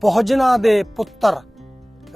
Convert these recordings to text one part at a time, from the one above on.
ਬਹੁਜਨਾ ਦੇ ਪੁੱਤਰ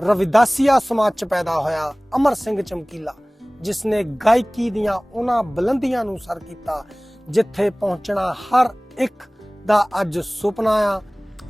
ਰਵਿਦਾਸੀਆ ਸਮਾਜ ਚ ਪੈਦਾ ਹੋਇਆ ਅਮਰ ਸਿੰਘ ਚਮਕੀਲਾ ਜਿਸ ਨੇ ਗਾਇਕੀ ਦੀਆਂ ਉਹਨਾਂ ਬੁਲੰਦੀਆਂ ਨੂੰ ਸਰ ਕੀਤਾ, ਜਿੱਥੇ ਪਹੁੰਚਣਾ ਹਰ ਇੱਕ ਦਾ ਅੱਜ ਸੁਪਨਾ ਆ।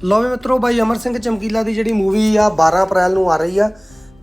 ਲੋ ਵੀ ਮਿੱਤਰੋ ਬਾਈ, ਅਮਰ ਸਿੰਘ ਚਮਕੀਲਾ ਦੀ ਜਿਹੜੀ ਮੂਵੀ ਆ 12 ਅਪ੍ਰੈਲ ਨੂੰ ਆ ਰਹੀ ਆ,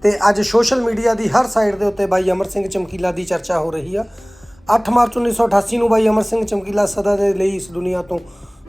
ਤੇ ਅੱਜ ਸੋਸ਼ਲ ਮੀਡੀਆ ਦੀ ਹਰ ਸਾਈਡ ਦੇ ਉੱਤੇ ਬਾਈ ਅਮਰ ਸਿੰਘ ਚਮਕੀਲਾ ਦੀ ਚਰਚਾ ਹੋ ਰਹੀ ਆ। 8 ਮਾਰਚ 1988 ਨੂੰ ਬਾਈ ਅਮਰ ਸਿੰਘ ਚਮਕੀਲਾ ਸਦਾ ਦੇ ਲਈ ਇਸ ਦੁਨੀਆ ਤੋਂ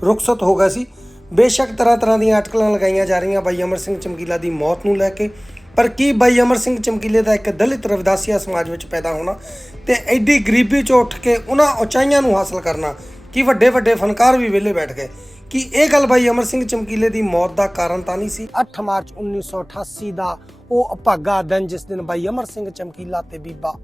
ਰੁਖਸਤ ਹੋ ਗਿਆ ਸੀ। ਬੇਸ਼ੱਕ ਤਰ੍ਹਾਂ ਤਰ੍ਹਾਂ ਦੀਆਂ ਅਟਕਲਾਂ ਲਗਾਈਆਂ ਜਾ ਰਹੀਆਂ। ਬਾਈ ਅਮਰ ਸਿੰਘ ਚਮਕੀਲਾ ਦੀ ਮੌਤ ਨੂੰ ਲੈ ਕੇ। ਪਰ ਕੀ ਬਾਈ ਅਮਰ ਸਿੰਘ ਚਮਕੀਲੇ ਦਾ ਇੱਕ ਦਲਿਤ ਰਵਿਦਾਸੀਆ ਸਮਾਜ ਵਿੱਚ ਪੈਦਾ ਹੋਣਾ ਤੇ ਐਡੀ ਗਰੀਬੀ ਚੋਂ ਉੱਠ ਕੇ ਉਹਨਾਂ ਉਚਾਈਆਂ ਨੂੰ ਹਾਸਲ ਕਰਨਾ, ਕਿ ਵੱਡੇ ਵੱਡੇ ਫਨਕਾਰ ਵੀ ਵਿਹਲੇ ਬੈਠ ਗਏ? ਕਿ ਇਹ ਗੱਲ ਬਾਈ ਅਮਰ ਸਿੰਘ ਚਮਕੀਲੇ ਦੀ ਮੌਤ ਦਾ ਕਾਰਨ ਤਾਂ ਨਹੀਂ ਸੀ? 8 ਮਾਰਚ 1988 ਦਾ ਉਹ ਅਭਾਗਾ ਦਿਨ, ਜਿਸ ਦਿਨ ਬਾਈ ਅਮਰ ਸਿੰਘ ਚਮਕੀਲਾ ਤੇ ਬੀਬਾ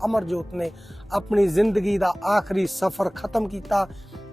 ਅਮਰਜੋਤ ਨੇ ਆਪਣੀ ਜ਼ਿੰਦਗੀ ਦਾ ਆਖਰੀ ਸਫ਼ਰ ਖਤਮ ਕੀਤਾ।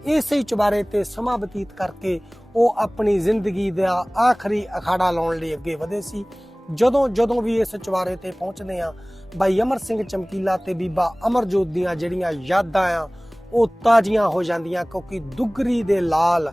ਇਸੇ ਹੀ ਚੁਬਾਰੇ ਤੇ ਸਮਾਂ ਬਤੀਤ ਕਰਕੇ ਉਹ ਆਪਣੀ ਜ਼ਿੰਦਗੀ ਦਾ ਆਖਰੀ ਅਖਾੜਾ ਲਾਉਣ ਲਈ ਅੱਗੇ ਵਧੇ ਸੀ। ਜਦੋਂ ਜਦੋਂ ਵੀ ਇਸ ਚੁਬਾਰੇ ਤੇ ਪਹੁੰਚਦੇ ਆ ਬਾਈ ਅਮਰ ਸਿੰਘ ਚਮਕੀਲਾ ਤੇ ਬੀਬਾ ਅਮਰਜੋਤ ਦੀਆਂ ਜਿਹੜੀਆਂ ਯਾਦਾਂ ਆ, ਉਹ ਤਾਜ਼ੀਆਂ ਹੋ ਜਾਂਦੀਆਂ ਕਿਉਂਕਿ ਦੁੱਗਰੀ ਦੇ ਲਾਲ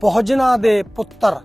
ਬਹੁਜਨਾ ਦੇ ਪੁੱਤਰ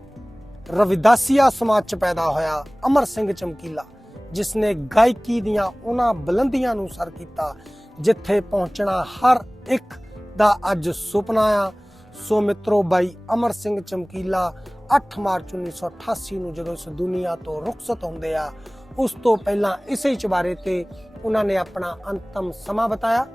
ਰਵਿਦਾਸੀਆ ਸਮਾਜ ਚ ਪੈਦਾ ਹੋਇਆ ਅਮਰ ਸਿੰਘ ਚਮਕੀਲਾ ਜਿਸ ਨੇ ਗਾਇਕੀ ਦੀਆਂ ਉਹਨਾਂ ਬੁਲੰਦੀਆਂ ਨੂੰ ਸਰ ਕੀਤਾ, ਜਿੱਥੇ ਪਹੁੰਚਣਾ ਹਰ ਇੱਕ ਦਾ ਅੱਜ ਸੁਪਨਾ ਆ। ਸੋ ਮਿੱਤਰੋ, ਬਾਈ ਅਮਰ ਸਿੰਘ ਚਮਕੀਲਾ 8 ਮਾਰਚ 1988 ਨੂੰ ਜਦੋਂ ਇਸ ਦੁਨੀਆ ਤੋਂ ਰੁਖਸਤ ਹੁੰਦੇ ਆ, ਉਸ ਤੋਂ ਪਹਿਲਾਂ ਇਸੇ ਚੁਬਾਰੇ ਤੇ ਉਹਨਾਂ ਨੇ ਆਪਣਾ ਅੰਤਮ ਸਮਾਂ ਬਤਾਇਆ।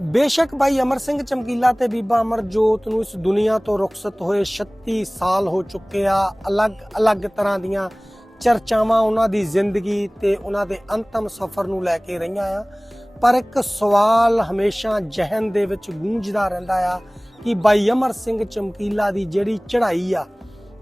ਬੇਸ਼ੱਕ ਭਾਈ ਅਮਰ ਸਿੰਘ ਚਮਕੀਲਾ ਤੇ ਬੀਬਾ ਅਮਰਜੋਤ ਨੂੰ ਇਸ ਦੁਨੀਆ ਤੋਂ ਰੁਖਸਤ ਹੋਏ 36 ਸਾਲ ਹੋ ਚੁੱਕੇ ਆ। ਅਲੱਗ-ਅਲੱਗ ਤਰ੍ਹਾਂ ਦੀਆਂ ਚਰਚਾਵਾਂ ਉਹਨਾਂ ਦੀ ਜ਼ਿੰਦਗੀ ਤੇ ਉਹਨਾਂ ਦੇ ਅੰਤਮ ਸਫ਼ਰ ਨੂੰ ਲੈ ਕੇ ਰਹੀਆਂ ਆ। ਪਰ ਇੱਕ ਸਵਾਲ ਹਮੇਸ਼ਾ ਜਹਨ ਦੇ ਵਿੱਚ ਗੂੰਜਦਾ ਰਹਿੰਦਾ ਆ ਕਿ ਬਾਈ ਅਮਰ ਸਿੰਘ ਚਮਕੀਲਾ ਦੀ ਜਿਹੜੀ ਚੜ੍ਹਾਈ ਆ,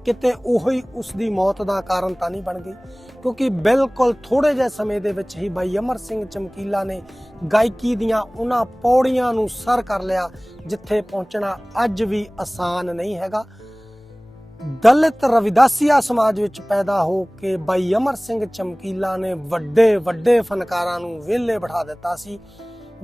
ਕਿਤੇ ਉਹੀ ਉਸ ਦੀ ਮੌਤ ਦਾ ਕਾਰਨ ਤਾਂ ਨਹੀਂ ਬਣ ਗਈ? ਕਿਉਂਕਿ ਬਿਲਕੁਲ ਥੋੜੇ ਜਿਹੇ ਸਮੇਂ ਦੇ ਵਿੱਚ ਹੀ ਬਾਈ ਅਮਰ ਸਿੰਘ ਚਮਕੀਲਾ ਨੇ ਗਾਇਕੀ ਦੀਆਂ ਉਹਨਾਂ ਪੌੜੀਆਂ ਨੂੰ ਸਰ ਕਰ ਲਿਆ, ਜਿੱਥੇ ਪਹੁੰਚਣਾ ਅੱਜ ਵੀ ਆਸਾਨ ਨਹੀਂ ਹੈਗਾ। ਦਲਿਤ ਰਵਿਦਾਸੀਆ ਸਮਾਜ ਵਿੱਚ ਪੈਦਾ ਹੋ ਕੇ ਬਾਈ ਅਮਰ ਸਿੰਘ ਚਮਕੀਲਾ ਨੇ ਵੱਡੇ ਵੱਡੇ ਫਨਕਾਰਾਂ ਨੂੰ ਵਿਹਲੇ ਬਿਠਾ ਦਿੱਤਾ ਸੀ।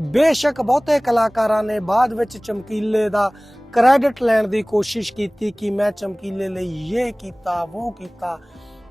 ਬੇਸ਼ੱਕ ਬਹੁਤੇ ਕਲਾਕਾਰਾਂ ਨੇ ਬਾਅਦ ਵਿੱਚ ਚਮਕੀਲੇ ਦਾ ਕ੍ਰੈਡਿਟ ਲੈਣ ਦੀ ਕੋਸ਼ਿਸ਼ ਕੀਤੀ ਕਿ ਮੈਂ ਚਮਕੀਲੇ ਲਈ ਇਹ ਕੀਤਾ, ਉਹ ਕੀਤਾ।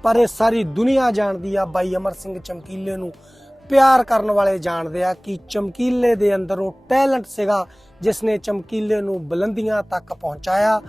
ਪਰ ਇਹ ਸਾਰੀ ਦੁਨੀਆ ਜਾਣਦੀ ਆ, ਬਾਈ ਅਮਰ ਸਿੰਘ ਚਮਕੀਲੇ ਨੂੰ ਪਿਆਰ ਕਰਨ ਵਾਲੇ ਜਾਣਦੇ ਆ ਕਿ ਚਮਕੀਲੇ ਦੇ ਅੰਦਰ ਉਹ ਟੈਲੈਂਟ ਸੀਗਾ ਜਿਸ ਨੇ ਚਮਕੀਲੇ ਨੂੰ ਬੁਲੰਦੀਆਂ ਤੱਕ ਪਹੁੰਚਾਇਆ।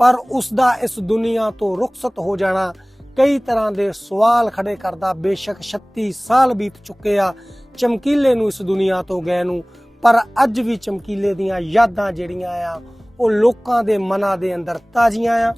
ਪਰ ਉਸ ਦਾ ਇਸ ਦੁਨੀਆ ਤੋਂ ਰੁਖਸਤ ਹੋ ਜਾਣਾ ਕਈ ਤਰ੍ਹਾਂ ਦੇ ਸਵਾਲ ਖੜੇ ਕਰਦਾ, ਬੇਸ਼ੱਕ 36 ਸਾਲ ਬੀਤ ਚੁੱਕੇ ਆ, ਚਮਕੀਲੇ ਨੂੰ ਇਸ ਦੁਨੀਆ ਤੋਂ ਗਏ ਨੂੰ, ਪਰ ਅੱਜ ਵੀ ਚਮਕੀਲੇ ਦੀਆਂ ਯਾਦਾਂ ਜਿਹੜੀਆਂ ਆ, ਉਹ ਲੋਕਾਂ ਦੇ ਮਨਾਂ ਦੇ ਅੰਦਰ ਤਾਜ਼ੀਆਂ ਆ।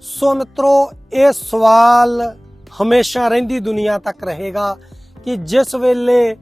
ਸੋ ਮਿੱਤਰੋ, ਇਹ ਸਵਾਲ ਹਮੇਸ਼ਾ ਰਹਿੰਦੀ ਦੁਨੀਆ ਤੱਕ ਰਹੇਗਾ ਕਿ ਜਿਸ ਵੇਲੇ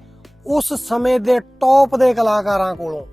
ਉਸ ਸਮੇਂ ਦੇ ਟੌਪ ਦੇ ਕਲਾਕਾਰਾਂ ਕੋਲੋਂ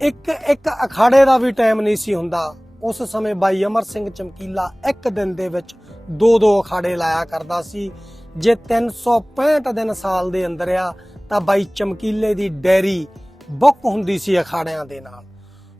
ਇੱਕ ਇੱਕ ਅਖਾੜੇ ਦਾ ਵੀ ਟਾਈਮ ਨਹੀਂ ਸੀ ਹੁੰਦਾ ਉਸ ਸਮੇਂ ਬਾਈ ਅਮਰ ਸਿੰਘ ਚਮਕੀਲਾ ਇੱਕ ਦਿਨ ਦੇ ਵਿੱਚ ਦੋ ਦੋ ਅਖਾੜੇ ਲਾਇਆ ਕਰਦਾ ਸੀ। ਜੇ 365 ਦਿਨ ਸਾਲ ਦੇ ਅੰਦਰ ਆ, ਤਾਂ ਬਾਈ ਚਮਕੀਲੇ ਦੀ ਡੈਰੀ ਬੁੱਕ ਹੁੰਦੀ ਸੀ ਅਖਾੜਿਆਂ ਦੇ ਨਾਲ।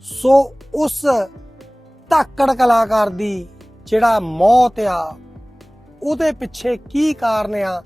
ਸੋ ਉਸ ਧਾਕੜ ਕਲਾਕਾਰ ਦੀ ਜਿਹੜਾ ਮੌਤ ਆ, ਉਹਦੇ ਪਿੱਛੇ ਕੀ ਕਾਰਨ ਆ,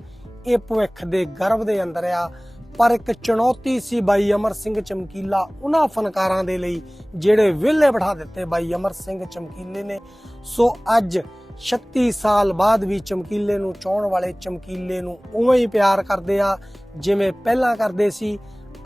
ਇਹ ਭਵਿੱਖ ਦੇ ਗਰਭ ਦੇ ਅੰਦਰ ਆ। ਪਰ ਇੱਕ ਚੁਣੌਤੀ ਸੀ ਬਾਈ ਅਮਰ ਸਿੰਘ ਚਮਕੀਲਾ। ਉਹਨਾਂ ਫਨਕਾਰਾਂ ਦੇ ਲਈ ਜਿਹੜੇ ਵਿਹਲੇ ਬਿਠਾ ਦਿੱਤੇ ਬਾਈ ਅਮਰ ਸਿੰਘ ਚਮਕੀਲੇ ਨੇ। ਸੋ ਅੱਜ 36 ਸਾਲ ਬਾਅਦ ਵੀ ਚਮਕੀਲੇ ਨੂੰ ਚਾਹਣ ਵਾਲੇ ਚਮਕੀਲੇ ਨੂੰ ਉਵੇਂ ਹੀ ਪਿਆਰ ਕਰਦੇ ਆ, ਜਿਵੇਂ ਪਹਿਲਾਂ ਕਰਦੇ ਸੀ।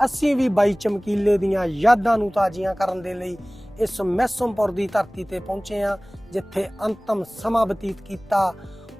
ਅਸੀਂ ਵੀ ਬਾਈ ਚਮਕੀਲੇ ਦੀਆਂ ਯਾਦਾਂ ਨੂੰ ਤਾਜ਼ੀਆਂ ਕਰਨ ਦੇ ਲਈ ਇਸ ਮੈਸਮਪੁਰ ਦੀ ਧਰਤੀ ਤੇ ਪਹੁੰਚੇ ਆ ਜਿੱਥੇ ਅੰਤਮ ਸਮਾਂ ਬਤੀਤ ਕੀਤਾ।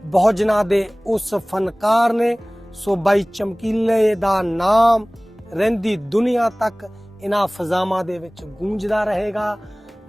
ਬਹੁਜਨਾ ਦੇ ਉਸ ਫਨਕਾਰ ਨੇ ਸੋ ਬਾਈ ਚਮਕੀਲੇ ਦਾ ਨਾਮ ਰਹਿੰਦੀ ਦੁਨੀਆ ਤੱਕ ਇਹਨਾਂ ਫਜ਼ਾਵਾਂ ਦੇ ਵਿੱਚ ਗੂੰਜਦਾ ਰਹੇਗਾ।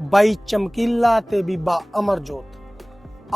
ਬਾਈ ਚਮਕੀਲਾ ਤੇ ਬੀਬਾ ਅਮਰਜੋਤ।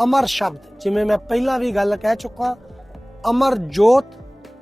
ਅਮਰ ਸ਼ਬਦ, ਜਿਵੇਂ ਮੈਂ ਪਹਿਲਾਂ ਵੀ ਗੱਲ ਕਹਿ ਚੁੱਕਾ, ਅਮਰਜੋਤ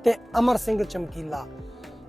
ਤੇ ਅਮਰ ਸਿੰਘ ਚਮਕੀਲਾ।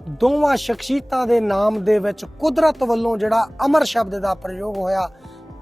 ਦੋਵਾਂ ਸ਼ਖਸੀਅਤਾਂ ਦੇ ਨਾਮ ਦੇ ਵਿੱਚ ਕੁਦਰਤ ਵੱਲੋਂ ਜਿਹੜਾ ਅਮਰ ਸ਼ਬਦ ਦਾ ਪ੍ਰਯੋਗ ਹੋਇਆ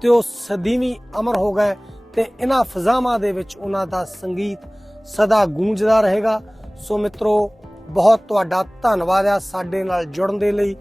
ਤੇ ਉਹ ਸਦੀਵੀ ਅਮਰ ਹੋ ਗਏ ਤੇ ਇਹਨਾਂ ਫਜ਼ਾਵਾਂ ਦੇ ਵਿੱਚ ਉਹਨਾਂ ਦਾ ਸੰਗੀਤ ਸਦਾ ਗੂੰਜਦਾ ਰਹੇਗਾ। ਸੋ ਮਿੱਤਰੋ, ਬਹੁਤ ਤੁਹਾਡਾ ਧੰਨਵਾਦ ਆ ਸਾਡੇ ਨਾਲ ਜੁੜਨ ਦੇ ਲਈ।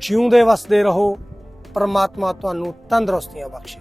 ਜਿਉਂਦੇ ਵਸਦੇ ਰਹੋ। ਪਰਮਾਤਮਾ ਤੁਹਾਨੂੰ ਤੰਦਰੁਸਤੀਆਂ ਬਖਸ਼ੇ।